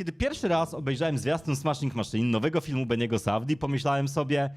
Kiedy pierwszy raz obejrzałem zwiastun Smashing Machine, nowego filmu Beniego Savdi, pomyślałem sobie,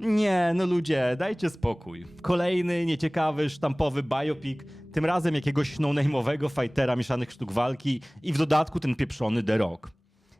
nie, no ludzie, dajcie spokój. Kolejny, nieciekawy, sztampowy biopic, tym razem jakiegoś no-name'owego fightera mieszanych sztuk walki i w dodatku ten pieprzony The Rock.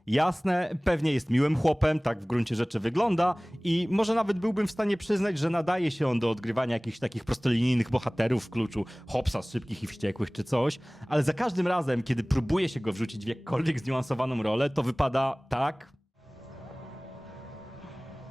Jasne, pewnie jest miłym chłopem, tak w gruncie rzeczy wygląda i może nawet byłbym w stanie przyznać, że nadaje się on do odgrywania jakichś takich prostolinijnych bohaterów w kluczu Hopsa z Szybkich i Wściekłych czy coś, ale za każdym razem, kiedy próbuje się go wrzucić w jakkolwiek zniuansowaną rolę, to wypada tak,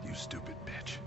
You stupid bitch.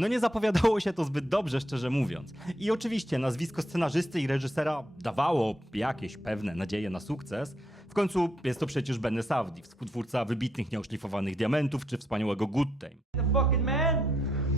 No nie zapowiadało się to zbyt dobrze, szczerze mówiąc. I oczywiście nazwisko scenarzysty i reżysera dawało jakieś pewne nadzieje na sukces. W końcu jest to przecież Benny Savdi, współtwórca wybitnych nieoszlifowanych diamentów czy wspaniałego Good Time. fucking man.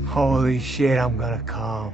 Holy shit, I'm gonna come.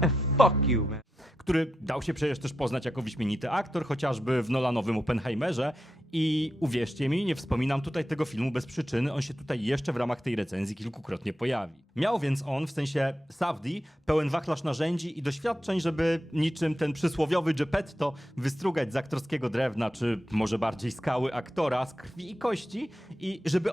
And fuck you, man. Który dał się przecież też poznać jako wyśmienity aktor, chociażby w Nolanowym Oppenheimerze. I uwierzcie mi, nie wspominam tutaj tego filmu bez przyczyny, on się tutaj jeszcze w ramach tej recenzji kilkukrotnie pojawi. Miał więc on, w sensie Savdi, pełen wachlarz narzędzi i doświadczeń, żeby niczym ten przysłowiowy Geppetto wystrugać z aktorskiego drewna, czy może bardziej skały aktora z krwi i kości i żeby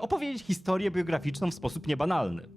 opowiedzieć historię biograficzną w sposób niebanalny.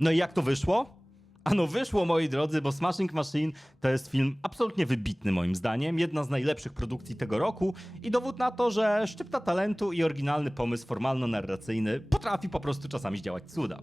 No i jak to wyszło? Ano wyszło, moi drodzy, bo Smashing Machine to jest film absolutnie wybitny moim zdaniem, jedna z najlepszych produkcji tego roku i dowód na to, że szczypta talentu i oryginalny pomysł formalno-narracyjny potrafi po prostu czasami zdziałać cuda.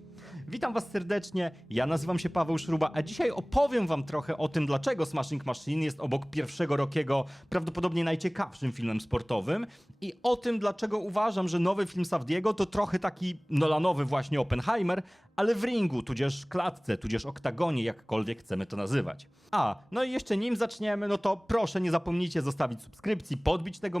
Witam Was serdecznie, ja nazywam się Paweł Szruba, a dzisiaj opowiem Wam trochę o tym, dlaczego Smashing Machine jest obok pierwszego Rockiego prawdopodobnie najciekawszym filmem sportowym i o tym, dlaczego uważam, że nowy film Savdiego to trochę taki Nolanowy właśnie Oppenheimer, ale w ringu, tudzież klatce, tudzież oktagonie, jakkolwiek chcemy to nazywać. A, no i jeszcze nim zaczniemy, no to proszę nie zapomnijcie zostawić subskrypcji, podbić tego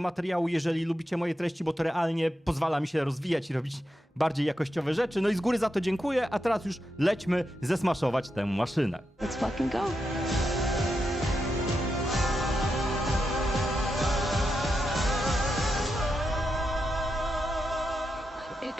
materiału, jeżeli lubicie moje treści, bo to realnie pozwala mi się rozwijać i robić bardziej jakościowe rzeczy. No i z góry za to dziękuję, a teraz już lećmy zesmaszować tę maszynę. Let's fucking go.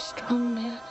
Strong man,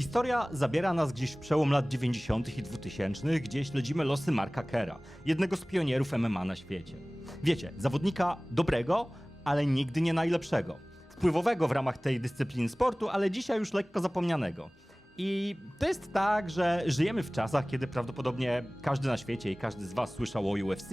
Historia zabiera nas gdzieś w przełom lat 90. i 2000, gdzie śledzimy losy Marka Kera, jednego z pionierów MMA na świecie. Wiecie, zawodnika dobrego, ale nigdy nie najlepszego. Wpływowego w ramach tej dyscypliny sportu, ale dzisiaj już lekko zapomnianego. I to jest tak, że żyjemy w czasach, kiedy prawdopodobnie każdy na świecie i każdy z Was słyszał o UFC,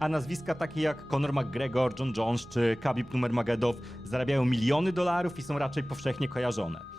a nazwiska takie jak Conor McGregor, John Jones czy Khabib Nurmagomedov zarabiają miliony dolarów i są raczej powszechnie kojarzone.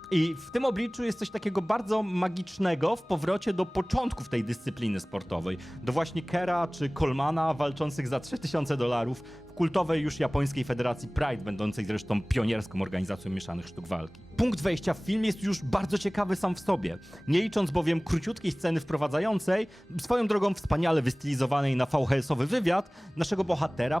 I w tym obliczu jest coś takiego bardzo magicznego w powrocie do początków tej dyscypliny sportowej. Do właśnie Kera czy Colmana walczących za 3000 dolarów w kultowej już japońskiej federacji Pride, będącej zresztą pionierską organizacją mieszanych sztuk walki. Punkt wejścia w film jest już bardzo ciekawy sam w sobie. Nie licząc bowiem króciutkiej sceny wprowadzającej, swoją drogą wspaniale wystylizowanej na VHS-owy wywiad, naszego bohatera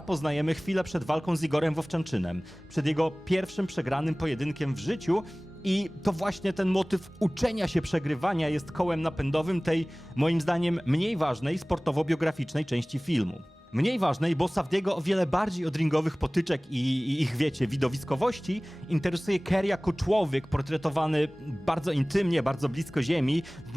poznajemy chwilę przed walką z Igorem Wowczanczynem. Przed jego pierwszym przegranym pojedynkiem w życiu i to właśnie ten motyw uczenia się przegrywania jest kołem napędowym tej, moim zdaniem, mniej ważnej sportowo-biograficznej części filmu. Mniej ważnej, bo Savdiego o wiele bardziej od ringowych potyczek i, i ich, wiecie, widowiskowości interesuje Kerry jako człowiek portretowany bardzo intymnie, bardzo blisko ziemi, w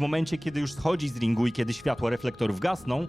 momencie, kiedy już schodzi z ringu i kiedy światła reflektorów gasną.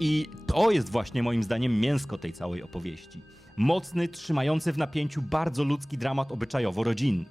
I to jest właśnie moim zdaniem mięsko tej całej opowieści. Mocny, trzymający w napięciu bardzo ludzki dramat obyczajowo-rodzinny.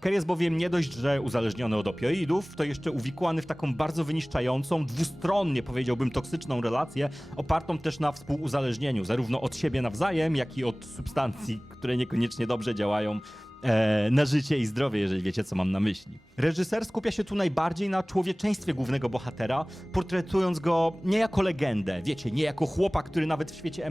Kerr jest bowiem nie dość, że uzależniony od opioidów, to jeszcze uwikłany w taką bardzo wyniszczającą, dwustronnie powiedziałbym toksyczną relację, opartą też na współuzależnieniu, zarówno od siebie nawzajem, jak i od substancji, które niekoniecznie dobrze działają e, na życie i zdrowie, jeżeli wiecie, co mam na myśli. Reżyser skupia się tu najbardziej na człowieczeństwie głównego bohatera, portretując go nie jako legendę, wiecie, nie jako chłopa, który nawet w świecie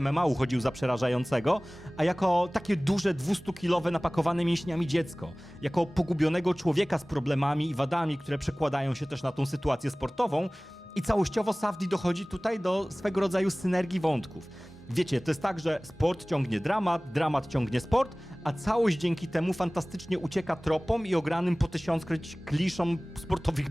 MMA uchodził za przerażającego, a jako takie duże, 200-kilowe, napakowane mięśniami dziecko, jako pogubionego człowieka z problemami i wadami, które przekładają się też na tą sytuację sportową, i całościowo Safdi dochodzi tutaj do swego rodzaju synergii wątków. Wiecie, to jest tak, że sport ciągnie dramat, dramat ciągnie sport, a całość dzięki temu fantastycznie ucieka tropom i ogranym po tysiąckroć kliszom sportowych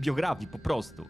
biografii po prostu.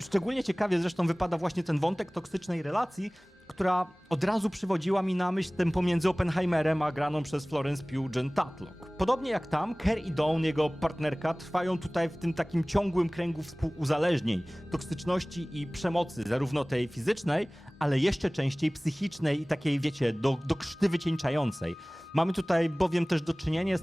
Szczególnie ciekawie zresztą wypada właśnie ten wątek toksycznej relacji, która od razu przywodziła mi na myśl ten pomiędzy Oppenheimerem a graną przez Florence Pugh Jen Tatlock. Podobnie jak tam, Kerr i Dawn, jego partnerka, trwają tutaj w tym takim ciągłym kręgu współuzależnień, toksyczności i przemocy, zarówno tej fizycznej, ale jeszcze częściej psychicznej i takiej, wiecie, do, do krzty wycieńczającej. Mamy tutaj bowiem też do czynienia z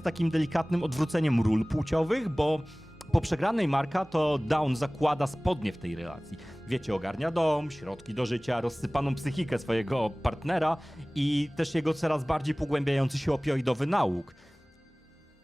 takim delikatnym odwróceniem ról płciowych, bo po przegranej Marka to Down zakłada spodnie w tej relacji. Wiecie, ogarnia dom, środki do życia, rozsypaną psychikę swojego partnera i też jego coraz bardziej pogłębiający się opioidowy nauk.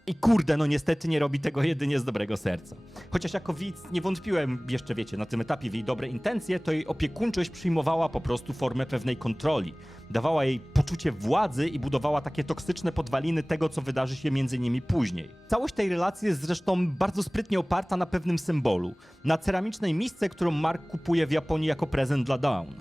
I kurde, no niestety nie robi tego jedynie z dobrego serca. Chociaż jako widz nie wątpiłem jeszcze, wiecie, na tym etapie w jej dobre intencje, to jej opiekuńczość przyjmowała po prostu formę pewnej kontroli. Dawała jej poczucie władzy i budowała takie toksyczne podwaliny tego, co wydarzy się między nimi później. Całość tej relacji jest zresztą bardzo sprytnie oparta na pewnym symbolu. Na ceramicznej misce, którą Mark kupuje w Japonii jako prezent dla Dawn.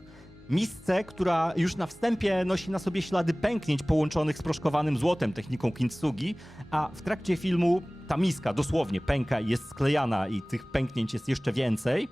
Misce, która już na wstępie nosi na sobie ślady pęknięć połączonych z proszkowanym złotem techniką kintsugi, a w trakcie filmu ta miska dosłownie pęka i jest sklejana i tych pęknięć jest jeszcze więcej.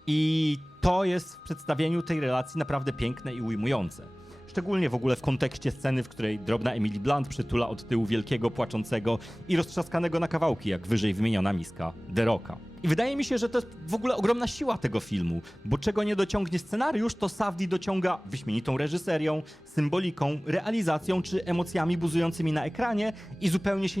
I to jest w przedstawieniu tej relacji naprawdę piękne i ujmujące. Szczególnie w ogóle w kontekście sceny, w której drobna Emily Blunt przytula od tyłu wielkiego, płaczącego i roztrzaskanego na kawałki, jak wyżej wymieniona miska, The Rocka. I wydaje mi się, że to jest w ogóle ogromna siła tego filmu, bo czego nie dociągnie scenariusz, to Safdie dociąga wyśmienitą reżyserią, symboliką, realizacją czy emocjami buzującymi na ekranie i zupełnie się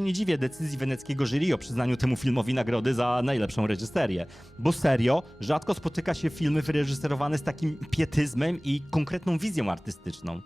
nie dziwię decyzji weneckiego jury o przyznaniu temu filmowi nagrody za najlepszą reżyserię. Bo serio, rzadko spotyka się filmy wyreżyserowane z takim pietyzmem i konkretną wizją artystyczną.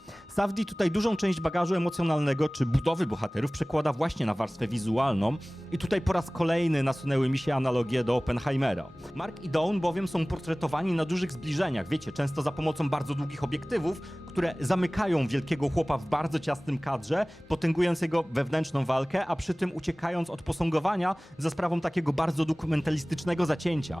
Safdie tutaj dużą część bagażu emocjonalnego czy budowy bohaterów przekłada właśnie na warstwę wizualną i tutaj po raz kolejny nasunęły mi się analogie do Oppenheimera. Mark i Dawn bowiem są portretowani na dużych zbliżeniach, wiecie, często za pomocą bardzo długich obiektywów, które zamykają wielkiego chłopa w bardzo ciasnym kadrze, potęgując jego wewnętrzną walkę, a przy tym uciekając od posągowania za sprawą takiego bardzo dokumentalistycznego zacięcia,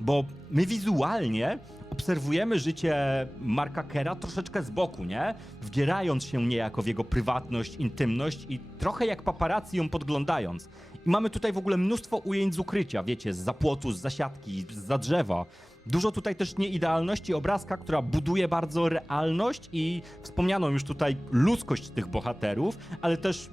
bo my wizualnie obserwujemy życie Marka Kera troszeczkę z boku, nie? Wdzierając się niejako w jego prywatność, intymność i trochę jak paparazzi ją podglądając. I mamy tutaj w ogóle mnóstwo ujęć z ukrycia, wiecie, z zapłotu, z zasiadki, z za drzewa. Dużo tutaj też nieidealności obrazka, która buduje bardzo realność i wspomnianą już tutaj ludzkość tych bohaterów, ale też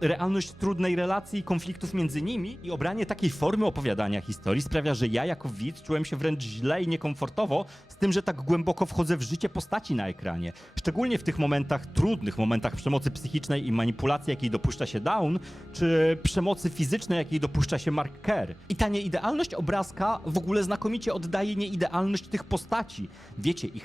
realność trudnej relacji i konfliktów między nimi i obranie takiej formy opowiadania historii sprawia, że ja jako widz czułem się wręcz źle i niekomfortowo z tym, że tak głęboko wchodzę w życie postaci na ekranie. Szczególnie w tych momentach, trudnych momentach przemocy psychicznej i manipulacji, jakiej dopuszcza się Down, czy przemocy fizycznej, jakiej dopuszcza się Mark Kerr. I ta nieidealność obrazka w ogóle znakomicie oddaje nieidealność tych postaci. Wiecie, ich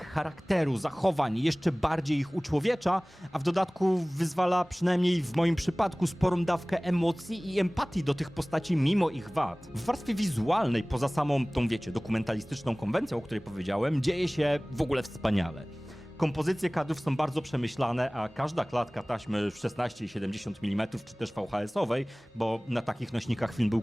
charakteru, zachowań, jeszcze bardziej ich uczłowiecza, a w dodatku wyzwala przynajmniej w moim przypadku sporą dawkę emocji i empatii do tych postaci mimo ich wad. W warstwie wizualnej, poza samą tą, wiecie, dokumentalistyczną konwencją, o której powiedziałem, dzieje się w ogóle wspaniale. Kompozycje kadrów są bardzo przemyślane, a każda klatka taśmy w 16 i 70 mm, czy też VHS-owej, bo na takich nośnikach film był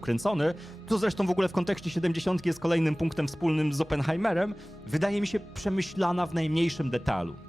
kręcony, co zresztą w ogóle w kontekście 70 jest kolejnym punktem wspólnym z Oppenheimerem, wydaje mi się przemyślana w najmniejszym detalu.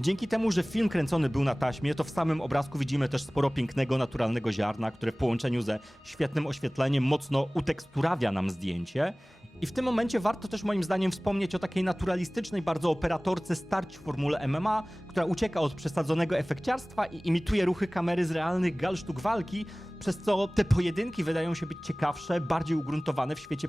Dzięki temu, że film kręcony był na taśmie, to w samym obrazku widzimy też sporo pięknego, naturalnego ziarna, które w połączeniu ze świetnym oświetleniem mocno uteksturawia nam zdjęcie. I w tym momencie warto też moim zdaniem wspomnieć o takiej naturalistycznej bardzo operatorce starć w formule MMA, która ucieka od przesadzonego efekciarstwa i imituje ruchy kamery z realnych gal sztuk walki, przez co te pojedynki wydają się być ciekawsze, bardziej ugruntowane w świecie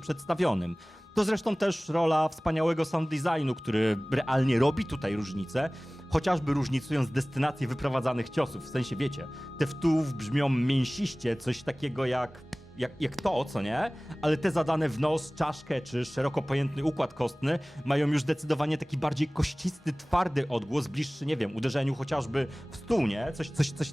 przedstawionym. To zresztą też rola wspaniałego sound designu, który realnie robi tutaj różnicę, chociażby różnicując destynację wyprowadzanych ciosów. W sensie, wiecie, te wtów brzmią mięsiście, coś takiego jak jak, jak to, co nie? Ale te zadane w nos, czaszkę czy szeroko pojętny układ kostny mają już zdecydowanie taki bardziej kościsty, twardy odgłos, bliższy, nie wiem, uderzeniu chociażby w stół, nie? Coś, coś, coś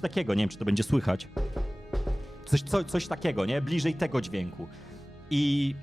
takiego, nie wiem, czy to będzie słychać. Coś, co, coś takiego, nie? Bliżej tego dźwięku. I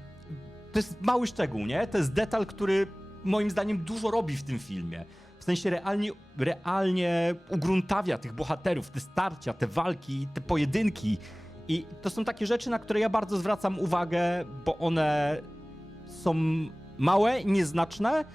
to jest mały szczegół, nie? To jest detal, który moim zdaniem dużo robi w tym filmie. W sensie realnie, realnie ugruntawia tych bohaterów, te starcia, te walki, te pojedynki. I to są takie rzeczy, na które ja bardzo zwracam uwagę, bo one są małe, nieznaczne,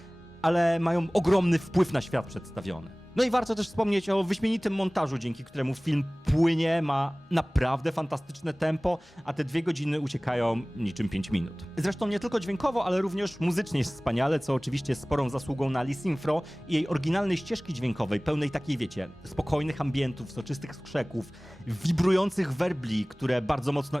ale mają ogromny wpływ na świat przedstawiony. No i warto też wspomnieć o wyśmienitym montażu, dzięki któremu film płynie, ma naprawdę fantastyczne tempo, a te dwie godziny uciekają niczym 5 minut. Zresztą nie tylko dźwiękowo, ale również muzycznie jest wspaniale, co oczywiście jest sporą zasługą na Alice Infro i jej oryginalnej ścieżki dźwiękowej, pełnej takiej, wiecie, spokojnych ambientów, soczystych skrzeków, wibrujących werbli, które bardzo mocno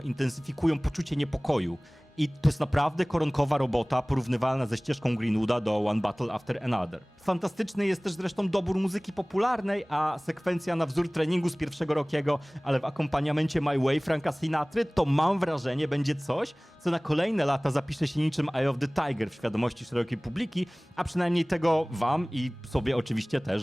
intensyfikują poczucie niepokoju. I to jest naprawdę koronkowa robota, porównywalna ze ścieżką Greenwooda do One Battle After Another. Fantastyczny jest też zresztą dobór muzyki popularnej, a sekwencja na wzór treningu z pierwszego Rockiego, ale w akompaniamencie My Way Franka Sinatry, to mam wrażenie będzie coś, co na kolejne lata zapisze się niczym Eye of the Tiger w świadomości szerokiej publiki, a przynajmniej tego wam i sobie oczywiście też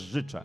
życzę.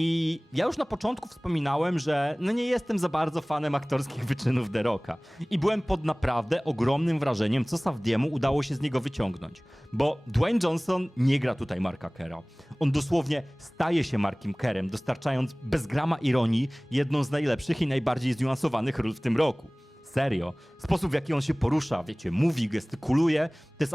I ja już na początku wspominałem, że no nie jestem za bardzo fanem aktorskich wyczynów The Rocka. I byłem pod naprawdę ogromnym wrażeniem, co Savdiemu udało się z niego wyciągnąć. Bo Dwayne Johnson nie gra tutaj Marka Kera. On dosłownie staje się Markiem Kerem, dostarczając bez grama ironii jedną z najlepszych i najbardziej zniuansowanych ról w tym roku. Serio. Sposób, w jaki on się porusza, wiecie, mówi, gestykuluje, to jest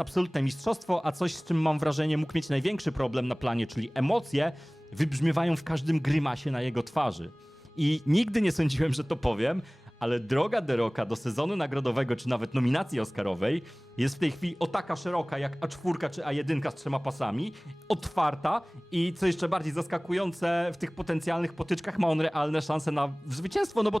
absolutne mistrzostwo, a coś, z czym mam wrażenie mógł mieć największy problem na planie, czyli emocje, wybrzmiewają w każdym grymasie na jego twarzy. I nigdy nie sądziłem, że to powiem, ale droga Deroka do sezonu nagrodowego, czy nawet nominacji Oscarowej jest w tej chwili o taka szeroka jak A4 czy A1 z trzema pasami, otwarta i co jeszcze bardziej zaskakujące, w tych potencjalnych potyczkach ma on realne szanse na zwycięstwo, no bo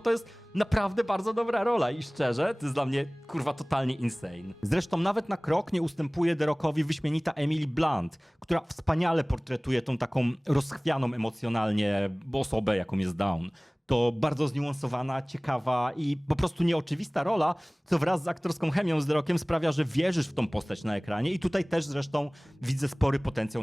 to jest naprawdę bardzo dobra rola i szczerze, to jest dla mnie kurwa totalnie insane. Zresztą nawet na krok nie ustępuje Derokowi wyśmienita Emily Blunt, która wspaniale portretuje tą taką rozchwianą emocjonalnie osobę, jaką jest Down to bardzo zniuansowana, ciekawa i po prostu nieoczywista rola, co wraz z aktorską chemią z Rokiem sprawia, że wierzysz w tą postać na ekranie i tutaj też zresztą widzę spory potencjał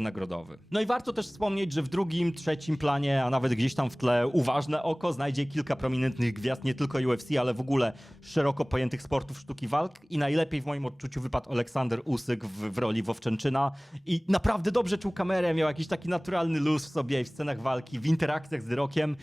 nagrodowy. No i warto też wspomnieć, że w drugim, trzecim planie, a nawet gdzieś tam w tle uważne oko znajdzie kilka prominentnych gwiazd nie tylko UFC, ale w ogóle szeroko pojętych sportów sztuki walk i najlepiej w moim odczuciu wypadł Aleksander Usyk w, w roli Wowczęczyna i naprawdę dobrze czuł kamerę, miał jakiś taki naturalny luz w sobie w scenach walki, w interakcjach z Rokiem.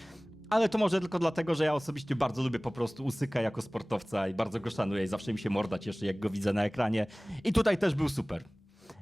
Ale to może tylko dlatego, że ja osobiście bardzo lubię po prostu Usyka jako sportowca i bardzo go szanuję i zawsze mi się morda cieszy, jak go widzę na ekranie. I tutaj też był super.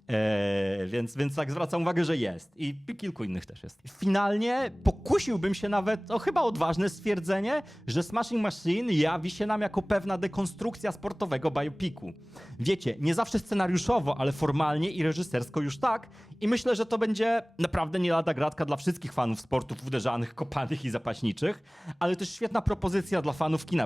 Eee, więc, więc tak zwracam uwagę, że jest. I kilku innych też jest. Finalnie pokusiłbym się nawet o chyba odważne stwierdzenie, że Smashing Machine jawi się nam jako pewna dekonstrukcja sportowego biopiku. Wiecie, nie zawsze scenariuszowo, ale formalnie i reżysersko już tak. I myślę, że to będzie naprawdę nie lada gratka dla wszystkich fanów sportów uderzanych, kopanych i zapaśniczych, ale też świetna propozycja dla fanów kina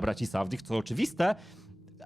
braci Sawdych, co oczywiste,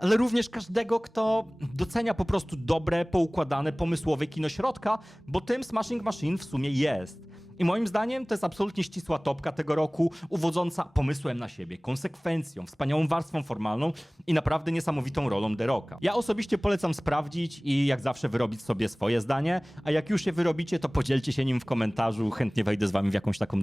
ale również każdego, kto docenia po prostu dobre, poukładane, pomysłowe kino środka, bo tym Smashing Machine w sumie jest. I moim zdaniem to jest absolutnie ścisła topka tego roku, uwodząca pomysłem na siebie, konsekwencją, wspaniałą warstwą formalną i naprawdę niesamowitą rolą The Rocka. Ja osobiście polecam sprawdzić i jak zawsze wyrobić sobie swoje zdanie, a jak już je wyrobicie, to podzielcie się nim w komentarzu, chętnie wejdę z wami w jakąś taką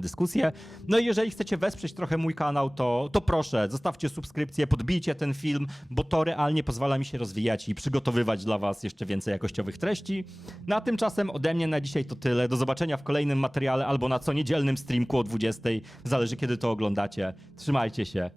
dyskusję. No i jeżeli chcecie wesprzeć trochę mój kanał, to, to proszę, zostawcie subskrypcję, podbijcie ten film, bo to realnie pozwala mi się rozwijać i przygotowywać dla was jeszcze więcej jakościowych treści. No a tymczasem ode mnie na dzisiaj to tyle. Do zobaczenia w kolejnym materiale albo na co niedzielnym streamku o 20. Zależy kiedy to oglądacie. Trzymajcie się.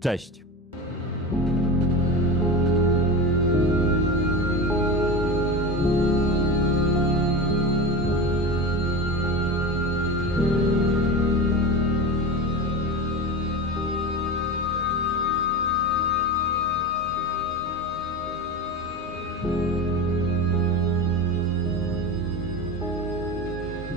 Cześć.